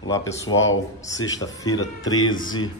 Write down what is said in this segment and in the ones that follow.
Olá pessoal, sexta-feira 13,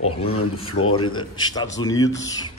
Orlando, Flórida, Estados Unidos.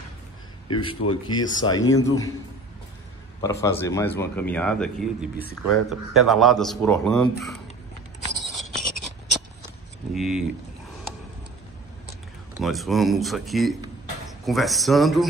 Eu estou aqui saindo para fazer mais uma caminhada aqui de bicicleta, pedaladas por Orlando. E nós vamos aqui conversando,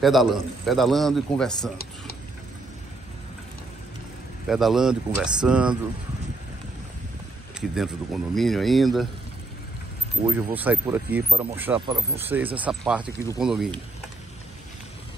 pedalando, pedalando e conversando pedalando e conversando aqui dentro do condomínio ainda. Hoje eu vou sair por aqui para mostrar para vocês essa parte aqui do condomínio.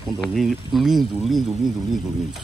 Condomínio lindo, lindo, lindo, lindo, lindo.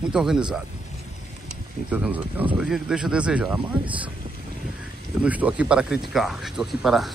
Muito organizado. Muito organizado. Tem umas coisinhas que deixa a desejar, mas eu não estou aqui para criticar, estou aqui para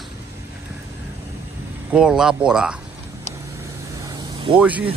colaborar. Hoje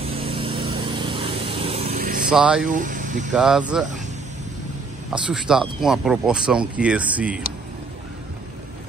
saio de casa, assustado com a proporção que esse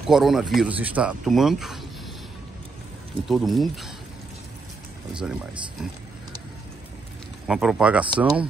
coronavírus está tomando em todo o mundo, os animais. Uma propagação,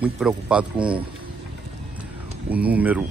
muito preocupado com o número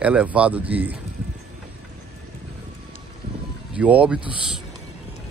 elevado de, de óbitos,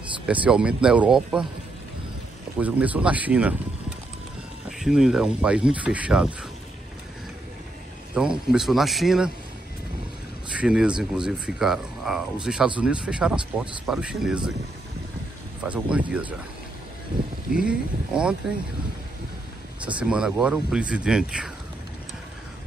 especialmente na Europa. A coisa começou na China. China ainda é um país muito fechado. Então começou na China, os chineses inclusive ficaram, ah, os Estados Unidos fecharam as portas para os chineses aqui, faz alguns dias já. E ontem, essa semana agora, o presidente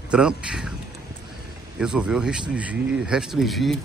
Trump resolveu restringir, restringir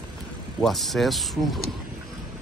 o acesso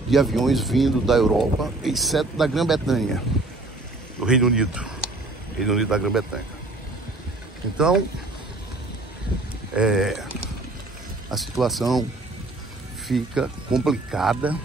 de aviões vindo da Europa, exceto da Grã-Bretanha, do Reino Unido. Reino Unido da Grã-Bretanha. Então, é, a situação fica complicada.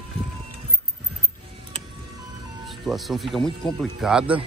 A situação fica muito complicada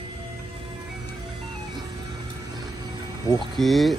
porque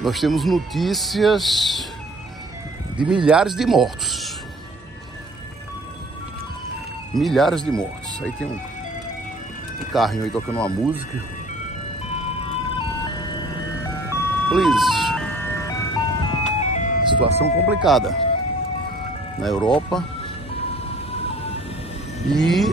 nós temos notícias de milhares de mortos. Milhares de mortos. Aí tem um carrinho aí tocando uma música. Please. Situação complicada na Europa. E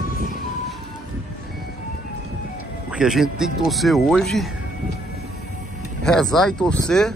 o que a gente tem que torcer hoje, rezar e torcer.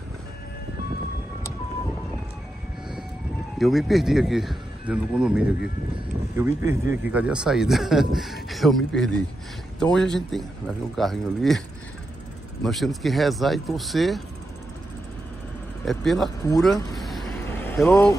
Eu me perdi aqui dentro do condomínio aqui. Eu me perdi aqui, cadê a saída? eu me perdi. Então hoje a gente tem, vai ver um carrinho ali, nós temos que rezar e torcer é pela cura, pelo,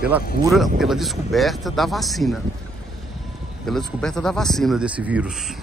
pela cura, pela descoberta da vacina. Pela descoberta da vacina desse vírus.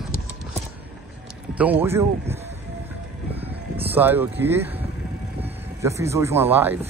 Então hoje eu saio aqui, já fiz hoje uma live,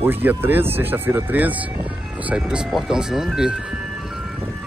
hoje dia 13, sexta-feira 13, vou sair por esse portão, senão eu não perco.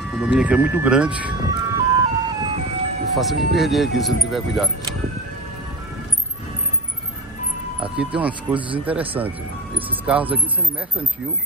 O condomínio aqui é muito grande, fácil me perder aqui se não tiver cuidado. Aqui tem umas coisas interessantes. Esses carros aqui são mercantil,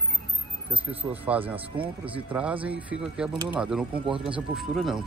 que as pessoas fazem as compras e trazem e ficam aqui abandonados. Eu não concordo com essa postura não.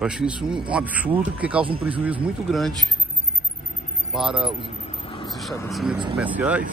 Eu acho isso um, um absurdo, porque causa um prejuízo muito grande para os, os estabelecimentos comerciais.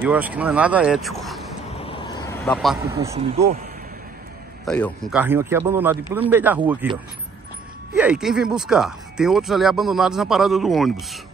E eu acho que não é nada ético da parte do consumidor. Tá aí, ó, um carrinho aqui abandonado em pleno meio da rua aqui, ó. E aí, quem vem buscar? Tem outros ali abandonados na parada do ônibus.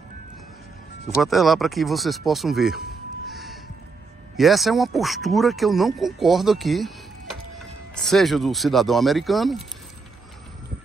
Eu vou até lá para que vocês possam ver. E essa é uma postura que eu não concordo aqui, seja do cidadão americano,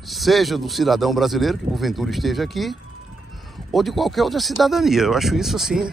seja do cidadão brasileiro, que porventura esteja aqui, ou de qualquer outra cidadania. Eu acho isso assim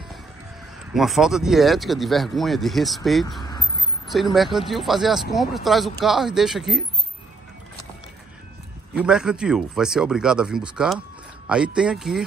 uma falta de ética, de vergonha, de respeito. Você ir no mercantil, fazer as compras, traz o carro e deixa aqui. E o mercantil vai ser obrigado a vir buscar. Aí tem aqui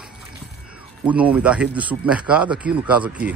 o nome da rede de supermercado, aqui no caso aqui.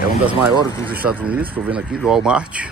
É uma das maiores dos Estados Unidos, estou vendo aqui, do Walmart.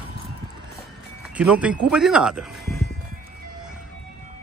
Que não tem culpa de nada.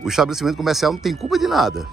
O estabelecimento comercial não tem culpa de nada.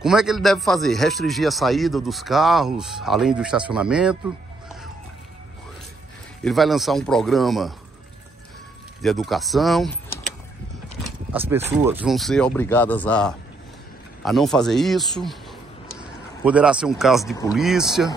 Como é que ele deve fazer? Restringir a saída dos carros, além do estacionamento. Ele vai lançar um programa de educação as pessoas vão ser obrigadas a a não fazer isso. Poderá ser um caso de polícia.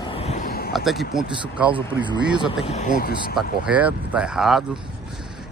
Até que ponto isso causa prejuízo? Até que ponto isso está correto, está errado?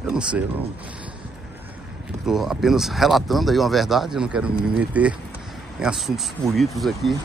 Eu não sei. Estou apenas relatando aí uma verdade. Eu não quero me meter em assuntos políticos aqui.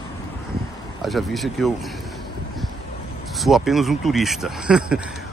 Haja vista que eu sou apenas um turista.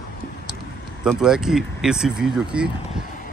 Tanto é que esse vídeo aqui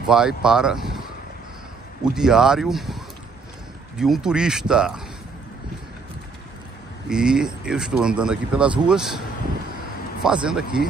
vai para o diário de um turista. E eu estou andando aqui pelas ruas, fazendo aqui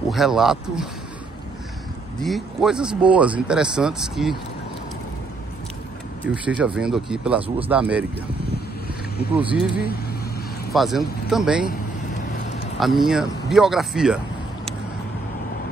o relato de coisas boas, interessantes que eu esteja vendo aqui pelas ruas da América. Inclusive fazendo também a minha biografia.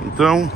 Então,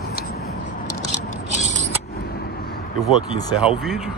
eu vou aqui encerrar o vídeo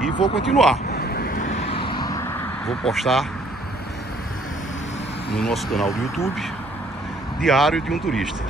e vou continuar. Vou postar no nosso canal do YouTube Diário de um Turista.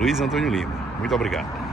Luiz Antônio Lima. Muito obrigado.